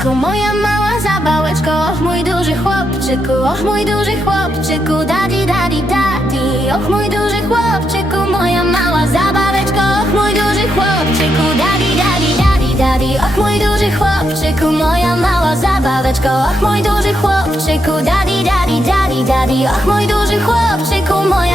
chłopczyku, moja mała zabałeczko. Och mój duży chłopczyku, och mój duży chłopczyku. Daddy, daddy, daddy. Och mój duży chłopczyku, moja mała zabaweczko. Och mój duży chłopczyku, daddy, daddy, daddy, daddy. Och mój duży chłopczyku, moja mała zabaweczko. Och mój duży chłopczyku, daddy, daddy, daddy, daddy. Och mój duży chłopczyku, moja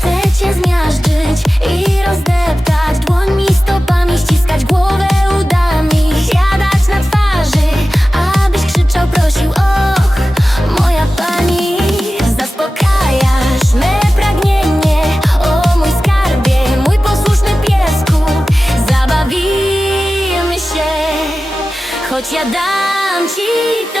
хоч я дам чи то.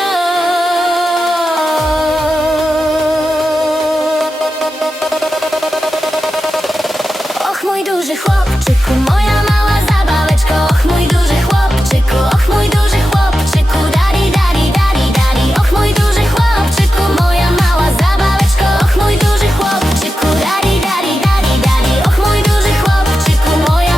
Ох, мой дуже хлопчику мой.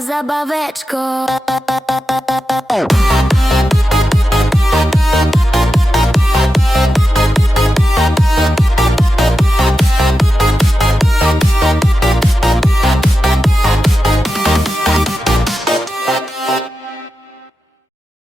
забавечко.